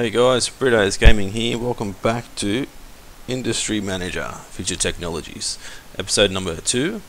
Hey guys, Britto's Gaming here. Welcome back to Industry Manager Future Technologies, episode number two.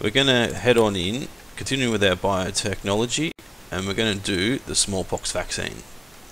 We're going to head on in, continuing with our biotechnology, and we're going to do the smallpox vaccine.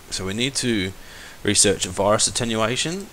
So we need to research virus attenuation.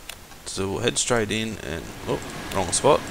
So we'll head straight in and oh, wrong spot.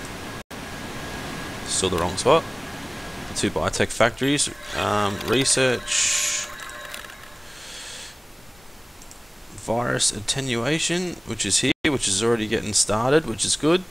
Still the wrong spot. The two biotech factories. Um, research virus attenuation, which is here, which is already getting started, which is good.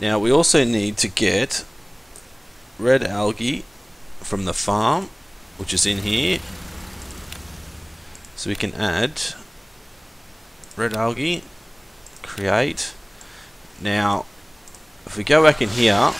Now we also need to get red algae from the farm, which is in here. So we can add red algae, create. Now, if we go back in here,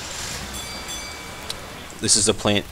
this is a plant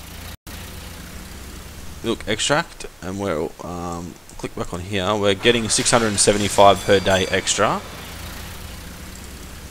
milk extract, and we're um, click back on here, we're getting 675 per day extra.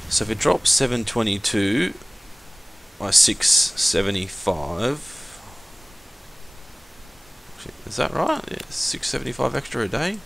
So if it drops 722 by 675, is that right? Yeah, 675 extra a day?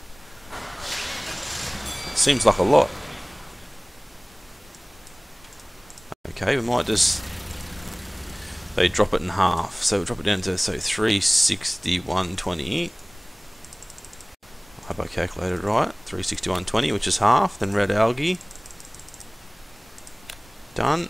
Seems like a lot. Okay, we might just they drop it in half. So we'll drop it down to so 361.20. I hope I calculated right. 361.20, which is half. Then red algae. Done.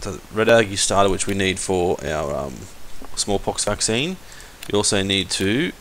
The red algae starter, which we need for our um, smallpox vaccine. We also need to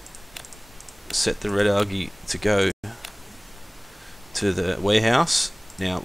set the red algae to go to the warehouse. Now,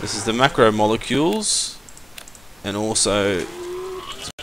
this is the macromolecules and also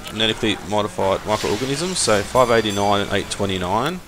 genetically modified microorganisms. So 589 and 829.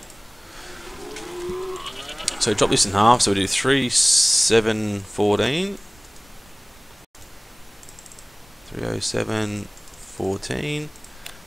So drop this in half. So we do 3, 7, 14. 307, 14.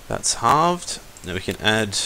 That's halved. Now we can add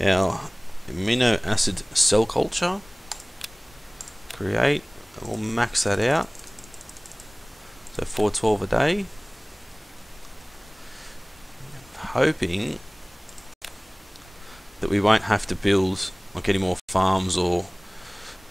our amino acid cell culture. Create. We'll max that out. So 412 a day. Hoping that we won't have to build like any more farms or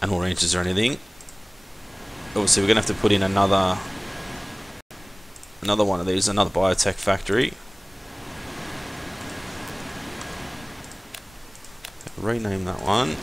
animal ranches or anything. Obviously we're going to have to put in another another one of these, another biotech factory. Rename that one.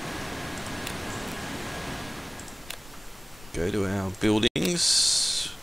Go to our buildings.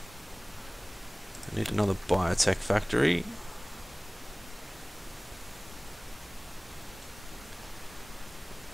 I need another biotech factory.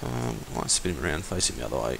Um, I might spin him around facing the other way.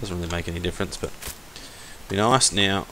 Doesn't really make any difference, but be nice. Now,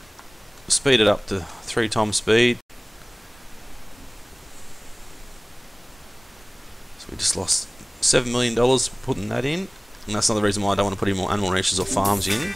speed it up to three times speed. So we just lost seven million dollars putting that in, and that's another reason why I don't want to put any more animal ranches or farms in.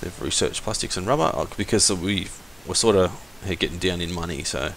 They've researched plastics and rubber uh, because we we're sort of getting down in money. So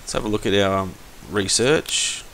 let's have a look at our um, research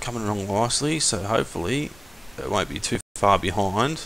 coming along nicely. So hopefully it won't be too far behind.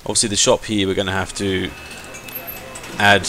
Obviously the shop here we're going to have to add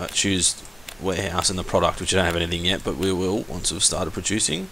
uh, choose warehouse and the product which I don't have anything yet but we will once we've started producing.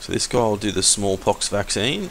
So this guy will do the smallpox vaccine.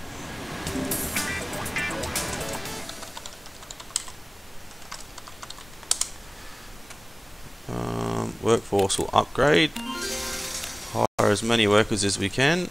Workforce will upgrade. Hire as many workers as we can.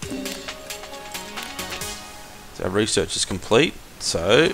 So our research is complete. So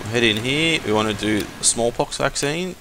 we'll head in here. We want to do smallpox vaccine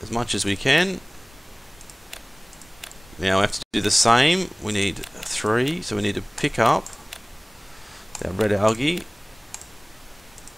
as much as we can. Now we have to do the same. We need three, so we need to pick up our red algae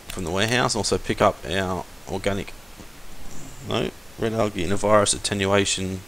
from the warehouse. Also pick up our organic, no, red algae and a virus attenuation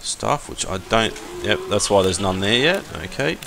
stuff, which I don't. Yep, that's why there's none there yet. Okay,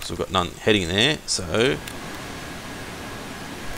so we've got none heading there. So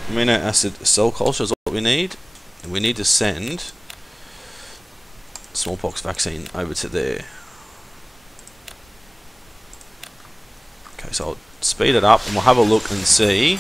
amino acid cell culture is what we need, and we need to send smallpox vaccine over to there. Okay, so I'll speed it up and we'll have a look and see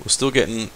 We're still getting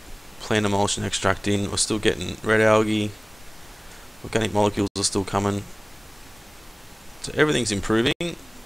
plant emulsion extract in. We're still getting red algae. Organic molecules are still coming. So everything's improving.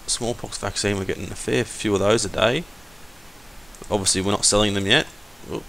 Smallpox vaccine, we're getting a fair few of those a day. Obviously, we're not selling them yet. So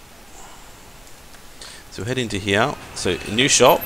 we'll head into here. So new shop,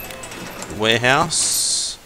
warehouse,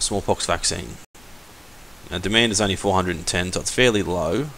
smallpox vaccine. Now demand is only 410, so it's fairly low.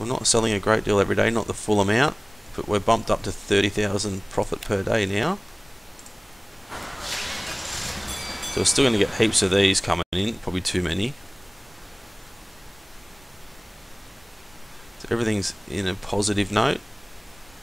We're not selling a great deal every day, not the full amount, but we're bumped up to 30,000 profit per day now. So we're still going to get heaps of these coming in, probably too many. So everything's in a positive note.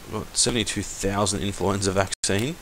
We've got 72,000 influenza vaccine.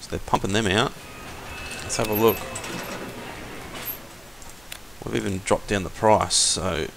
So they're pumping them out. Let's have a look. We've even dropped down the price, so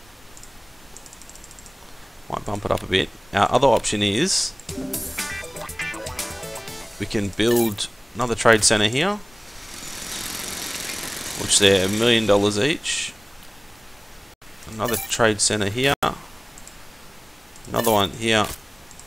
might bump it up a bit. Our other option is we can build another trade center here which they're a million dollars each. Another trade center here, another one here,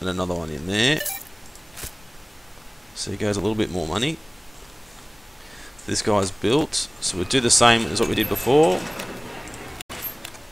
and another one in there. So he goes a little bit more money. This guy's built, so we'll do the same as what we did before.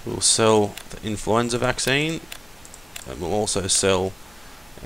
We'll sell the influenza vaccine, and we'll also sell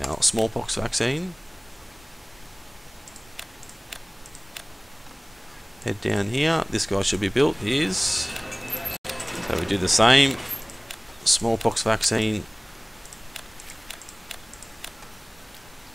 our smallpox vaccine. head down here. This guy should be built is. So we do the same. Smallpox vaccine.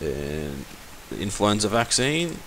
And the influenza vaccine.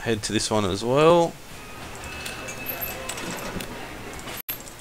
Head to this one as well.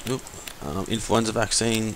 Oop. Um, influenza vaccine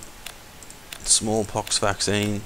smallpox vaccine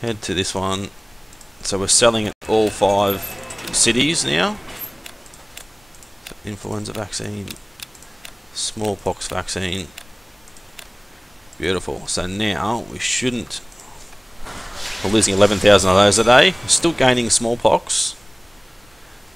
head to this one so we're selling at all five cities now influenza vaccine, smallpox vaccine. Beautiful. So now we shouldn't. We're losing 11,000 of those a day. We're still gaining smallpox.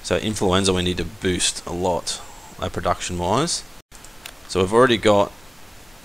So influenza we need to boost a lot, uh, production wise. So we've already got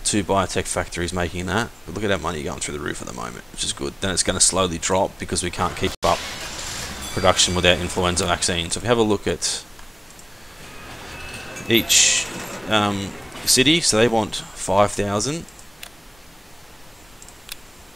two biotech factories making that. But look at that money going through the roof at the moment, which is good. Then it's going to slowly drop because we can't keep up production without influenza vaccine. So if you have a look at each um, city, so they want 5,000.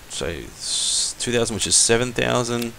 So 2,000, which is 7,000.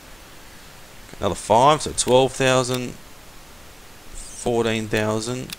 Another 5, so 12,000. 14,000.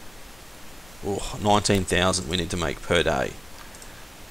Oh, 19,000 we need to make per day.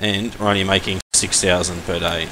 And we're only making 6,000 per day.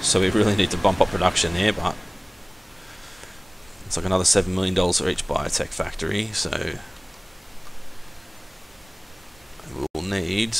So we really need to bump up production there, but it's like another $7 million for each biotech factory, so we'll need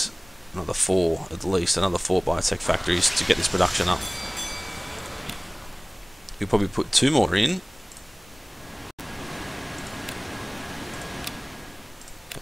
another four, at least another four biotech factories to get this production up. We'll probably put two more in.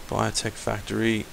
biotech factory.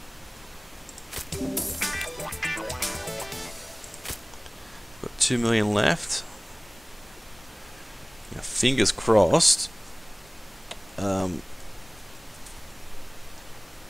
Got two million left. Fingers crossed um,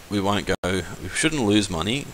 we won't go we shouldn't lose money.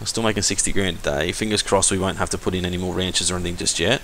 We're still making 60 grand a day. Fingers crossed we won't have to put in any more ranches or anything just yet.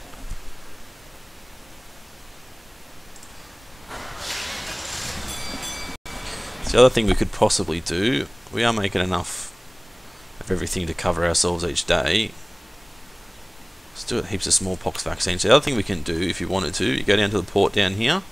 The other thing we could possibly do. We are making enough of everything to cover ourselves each day Let's do heaps of smallpox vaccines. So The other thing we can do, if you wanted to, you go down to the port down here.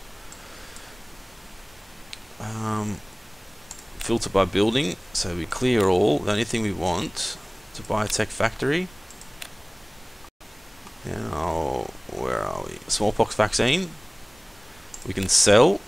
Um, filter by building. So we clear all. The only thing we want to biotech factory. Now, where are we? Smallpox vaccine. We can sell.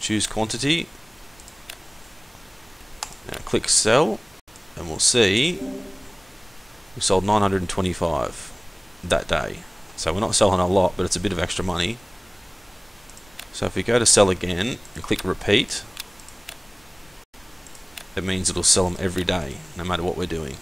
Choose quantity. Now click sell. And we'll see we sold 925 that day. So we're not selling a lot, but it's a bit of extra money. So if we go to sell again and click repeat, it means it'll sell them every day, no matter what we're doing.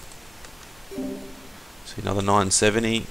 See another 970.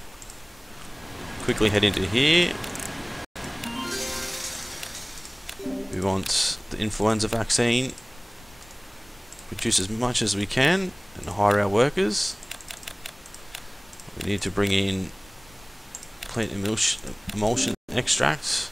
Quickly head into here. We want the influenza vaccine. Produce as much as we can and hire our workers. We need to bring in plant emulsion, emulsion extracts,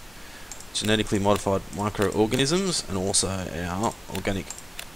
genetically modified microorganisms, and also our organic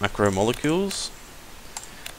macromolecules.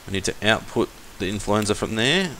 We need to output the influenza from there.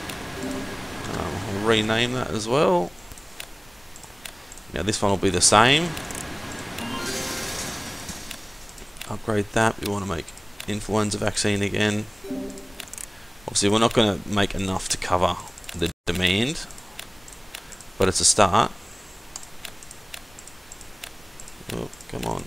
Um, rename that as well. Now this one will be the same. Upgrade that. We want to make influenza vaccine again. Obviously we're not going to make enough to cover the demand, but it's a start. Oh, come on.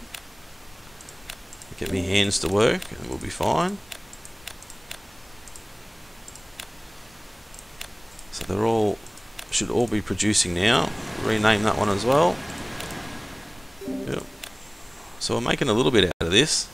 Get me hands to work and we'll be fine. So they're all should all be producing now. Rename that one as well. So we're making a little bit out of this.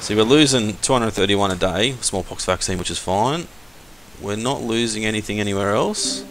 See, we're losing 231 a day, smallpox vaccine, which is fine. We're not losing anything anywhere else.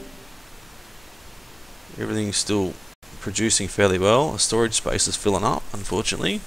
Everything's still producing fairly well. The storage space is filling up, unfortunately.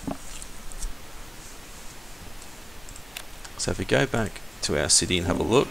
So if we go back to our city and have a look,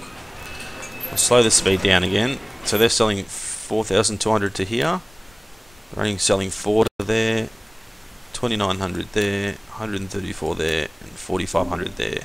we'll slow the speed down again. So they're selling 4,200 to here. They're selling 4 there. 2900 there, 134 there, and 4500 there.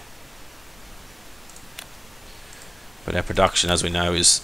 But our production, as we know, is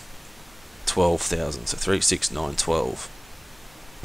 12,000, so 36912.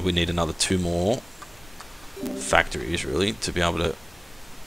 We need another two more factories, really, to be able to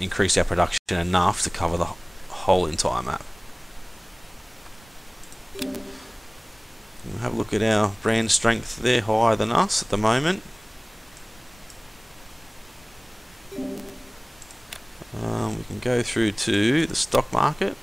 increase our production enough to cover the whole entire map. Have a look at our brand strength. They're higher than us at the moment. Um, we can go through to the stock market.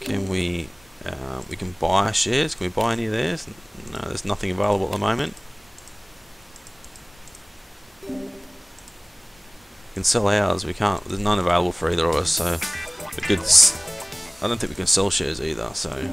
Can we, uh, we can buy shares, can we buy any of theirs? No, there's nothing available at the moment. We can sell ours, we can't, there's none available for either of us, so we could, I don't think we can sell shares either, so.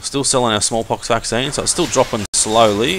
Still selling our smallpox vaccine, so it's still dropping slowly.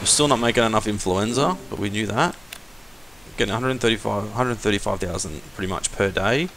We're still not making enough influenza, but we knew that. Getting 135, 135,000 pretty much per day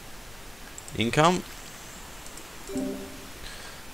income.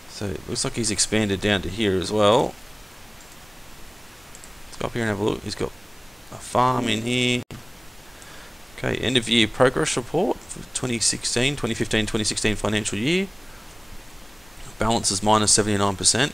So it looks like he's expanded down to here as well. Let's go up here and have a look. He's got a farm in here. Okay, end of year progress report 2016, 2015, 2016 financial year. Balance is minus 79%.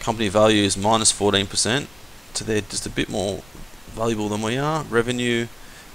Company value is minus 14%. So they're just a bit more valuable than we are. Revenue,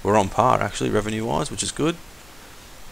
we're on par actually, revenue wise, which is good.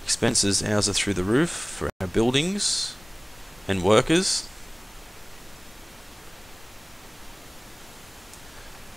Expenses, ours are through the roof for our buildings and workers.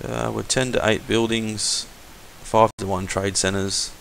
Uh, we're 10 to 8 buildings, 5 to 1 trade centres.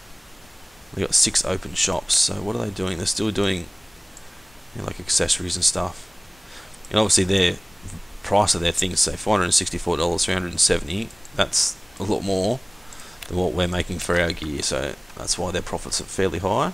We've got 6 open shops. So what are they doing? They're still doing you know, like accessories and stuff. And obviously their price of their things, say $464, 370 that's a lot more than what we're making for our gear. So that's why their profits are fairly high.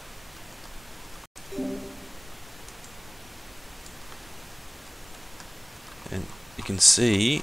And you can see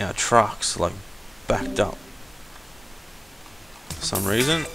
our trucks like backed up for some reason.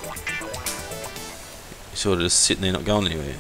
Sort of just sitting there not going anywhere.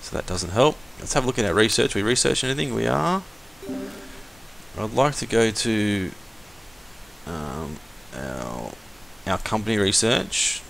So that doesn't help. Let's have a look at our research. We research anything? We are. I'd like to go to um, our, our company research.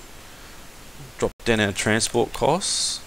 Drop down our transport costs.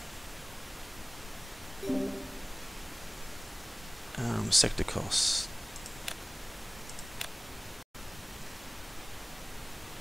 Um, sector costs.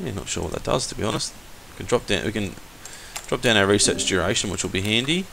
Yeah, not sure what that does to be honest. We can drop down. We can drop down our research duration, which will be handy.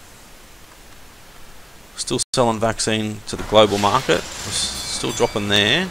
Still selling vaccine to the global market. We're Still dropping there.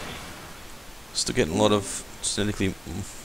Still getting a lot of genetically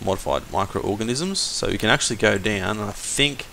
modified microorganisms. So we can actually go down. I think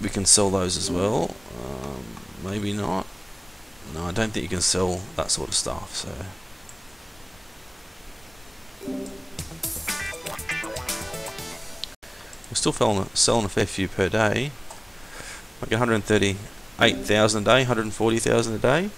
we can sell those as well. Um, maybe not. No, I don't think you can sell that sort of stuff. So. We're still selling, selling a fair few per day. Like 138,000 a day, 140,000 a day.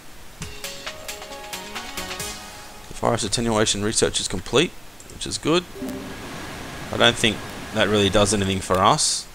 The virus attenuation research is complete, which is good. I don't think that really does anything for us.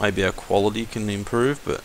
Maybe our quality can improve, but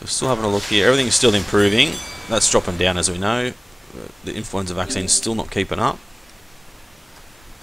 so still having a look here. Everything's still improving. That's dropping down as we know. The influenza vaccine's still not keeping up.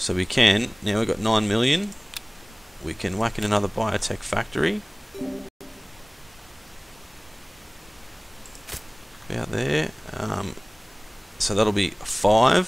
So we can, now we've got 9 million. We can whack in another biotech factory. About there. Um, so that'll be 5.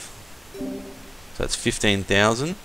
So that's 15,000.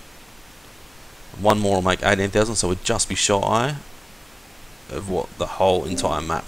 One more will make 18,000, so we'd just be shy of what the whole entire map,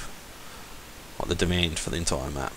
what the demand for the entire map.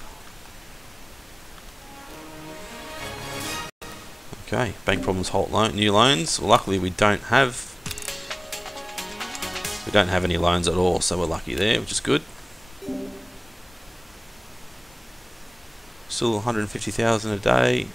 Okay, bank problems, halt loan, new loans. Well, luckily we don't have we don't have any loans at all, so we're lucky there, which is good. Still 150,000 a day.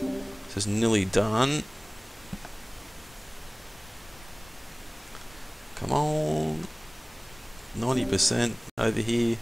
This is nearly done. Come on. 90% over here.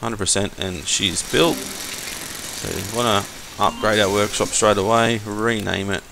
100% and she's built. So we want to upgrade our workshop straight away, rename it.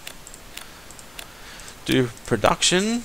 Do production,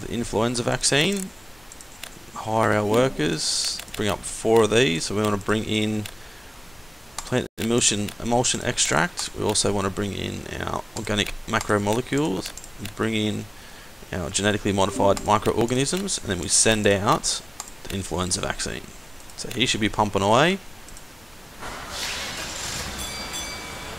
the influenza vaccine, hire our workers, bring up four of these. So we want to bring in plant emulsion, emulsion extract. We also want to bring in our organic macromolecules, bring in our genetically modified microorganisms, and then we send out the influenza vaccine. So he should be pumping away.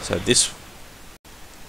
So this,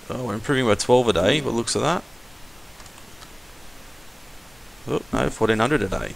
oh, we're improving by 12 a day. What looks of that? Oh, no, 1400 a day.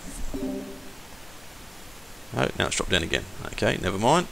Oh, now it's dropped down again. Okay, never mind.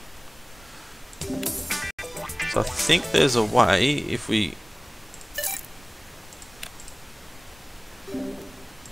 So I think there's a way if we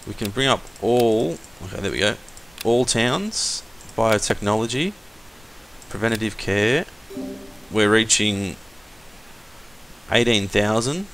we can bring up all okay there we go all towns biotechnology, preventative care, we're reaching 18,000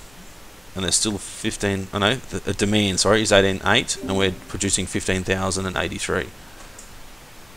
and there's still 15, I know, the, the demand, sorry, is 18.8 and we're producing 15,083.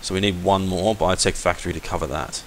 So we need one more biotech factory to cover that.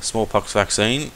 Smallpox vaccine,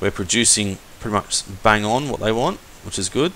we're producing pretty much bang on what they want, which is good.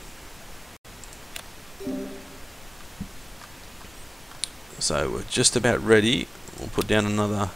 So we're just about ready. We'll put down another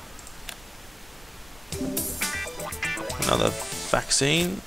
another vaccine.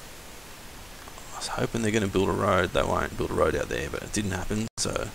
I was hoping they're going to build a road. They won't build a road out there, but it didn't happen. So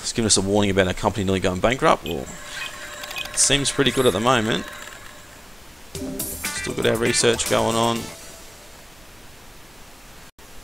it's giving us a warning about our company nearly going bankrupt. Well, it seems pretty good at the moment. Still got our research going on.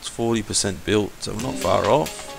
It's 40% built, so we're not far off.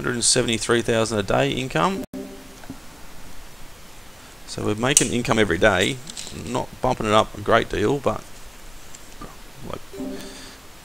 173,000 a day income. So we're making income every day, not bumping it up a great deal, but like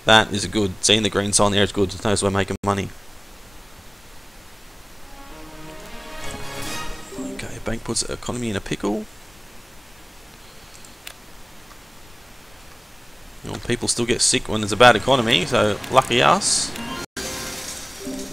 that is a good. Seeing the green sign there is good. It knows we're making money. Okay, bank puts economy in a pickle. You know, people still get sick when there's a bad economy, so lucky us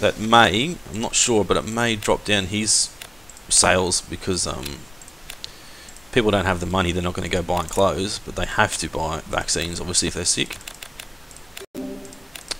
that may, I'm not sure, but it may drop down his sales because um, people don't have the money, they're not going to go buy clothes, but they have to buy vaccines, obviously, if they're sick.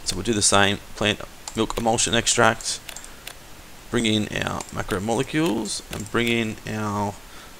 So we'll do the same, plant milk emulsion extract, bring in our macromolecules, and bring in our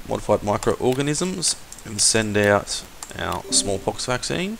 modified microorganisms, and send out our smallpox vaccine.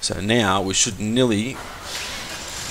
So now we should nearly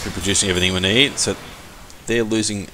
we're producing everything we need. So they're losing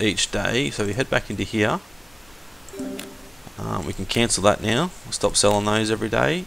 each day. So we head back into here. Um, we can cancel that now. We'll stop selling those every day.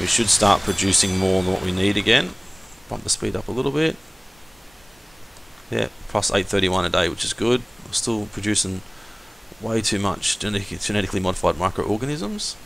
We should start producing more than what we need again. Bump the speed up a little bit. Yeah, plus 831 a day, which is good. We're still producing way too much genetically modified microorganisms.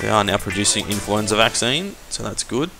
We are now producing influenza vaccine, so that's good.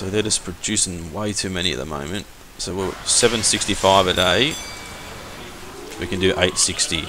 So they're just producing way too many at the moment. So we're 765 a day. we can do 860.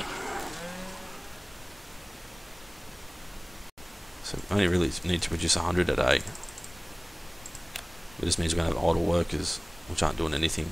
So we only really need to produce 100 a day. It just means we're going to have idle workers which aren't doing anything.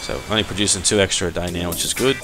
So only producing two extra a day now, which is good.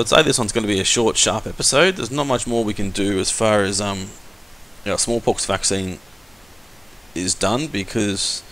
I'd say this one's going to be a short, sharp episode. There's not much more we can do as far as um, our smallpox vaccine is done because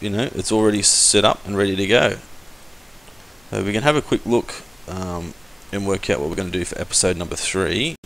you know it's already set up and ready to go. So we can have a quick look um, and work out what we're going to do for episode number three.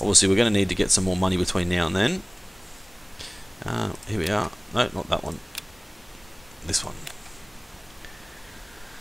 Obviously, we're going to need to get some more money between now and then. Uh, here we are. No, not that one. This one.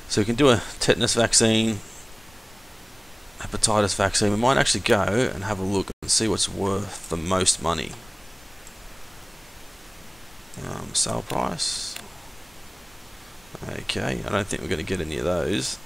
So we can do a tetanus vaccine, hepatitis vaccine. We might actually go and have a look and see what's worth the most money. Um, sale price. Okay, I don't think we're going to get any of those.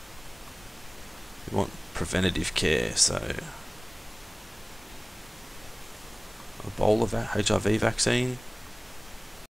We want preventative care, so Ebola va HIV vaccine.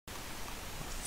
I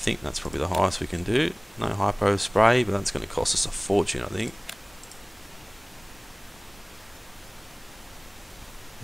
think that's probably the highest we can do. No hypo spray, but that's going to cost us a fortune, I think.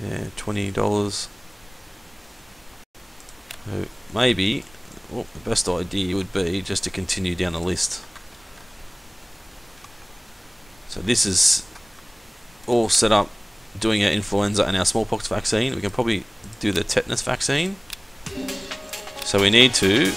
Yeah, twenty dollars. So maybe well, the best idea would be just to continue down the list. So this is all set up doing our influenza and our smallpox vaccine. We can probably do the tetanus vaccine. So we need to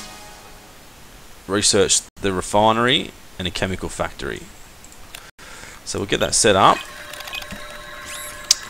research the refinery and a chemical factory. So we'll get that set up.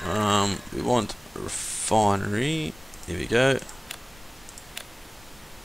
Um, we want refinery. Here we go.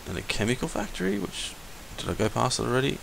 And a chemical factory, which did I go past already?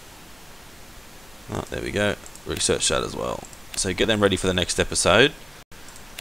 Oh, there we go. Research that as well. So get them ready for the next episode.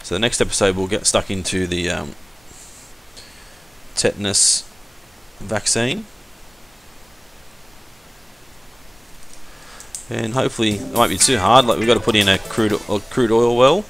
So the next episode we'll get stuck into the um, tetanus vaccine. And hopefully it won't be too hard. Like we've got to put in a crude, a crude oil well,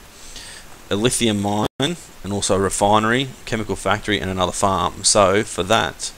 a lithium mine, and also a refinery, chemical factory, and another farm. So for that,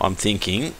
I'm thinking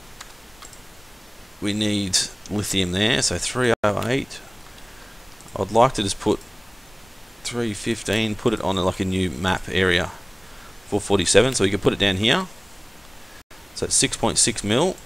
we need lithium there. So 308. I'd like to just put 315, put it on like a new map area. 447, so we can put it down here. So it's 6.6 mil.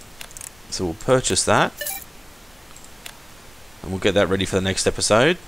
So we'll purchase that. And we'll get that ready for the next episode.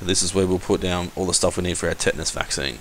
This is where we'll put down all the stuff we need for our tetanus vaccine.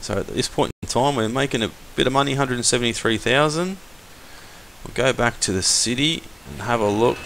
So at this point in time, we're making a bit of money, 173,000. We'll go back to the city and have a look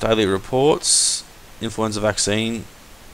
Daily reports, influenza vaccine.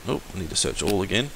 Oh, I need to search all again.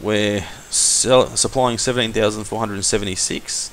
We're supplying 17,476.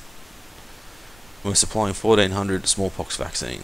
We're supplying 1,400 smallpox vaccine.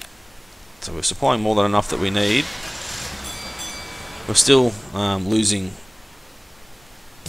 So we're supplying more than enough that we need. We're still um, losing,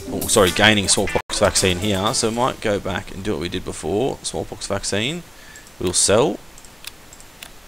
oh, sorry, gaining smallpox vaccine here. So we might go back and do what we did before. Smallpox vaccine. We'll sell.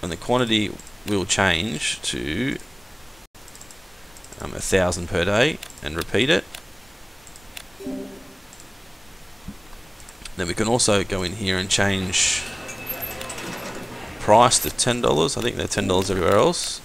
And the quantity will change to um, a thousand per day and repeat it. Then we can also go in here and change price to $10. I think they're $10 everywhere else.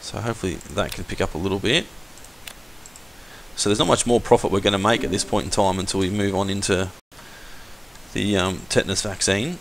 So hopefully that can pick up a little bit. So there's not much more profit we're going to make at this point in time until we move on into the um, tetanus vaccine.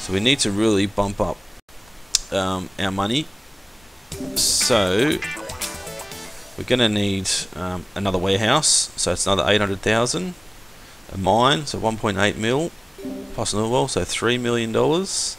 So we need to really bump up um, our money. So we're going to need um, another warehouse. So it's another 800,000. A mine, so 1.8 mil. Plus so 3 million dollars.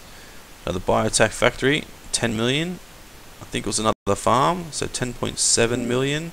Another biotech factory, 10 million. I think it was another farm, so 10.7 million.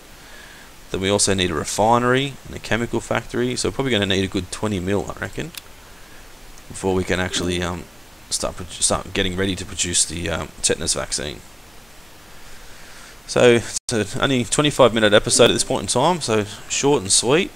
Then we also need a refinery and a chemical factory, so we're probably going to need a good 20 mil, I reckon, before we can actually um, start start getting ready to produce the um, tetanus vaccine. So it's only 25 minute episode at this point in time, so short and sweet.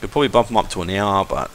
Could probably bump them up to an hour, but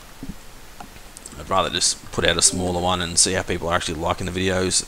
rather just put out a smaller one and see how people are actually liking the videos.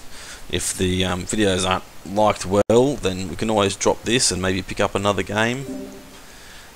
If the um, videos aren't liked well, then we can always drop this and maybe pick up another game.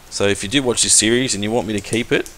So if you do watch this series and you want me to keep it,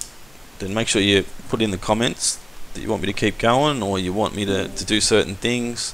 then make sure you put in the comments that you want me to keep going or you want me to, to do certain things.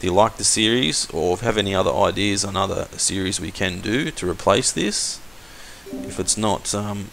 Do you like the series or have any other ideas on other series we can do to replace this? If it's not, um,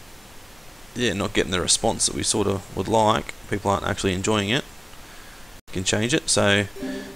yeah, not getting the response that we sort of would like, people aren't actually enjoying it, you can change it. So,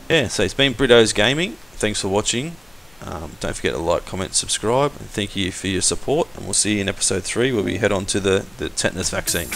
yeah, so it's been Britto's Gaming. Thanks for watching. Um, don't forget to like, comment, subscribe, and thank you for your support. And we'll see you in episode three where we head on to the, the tetanus vaccine.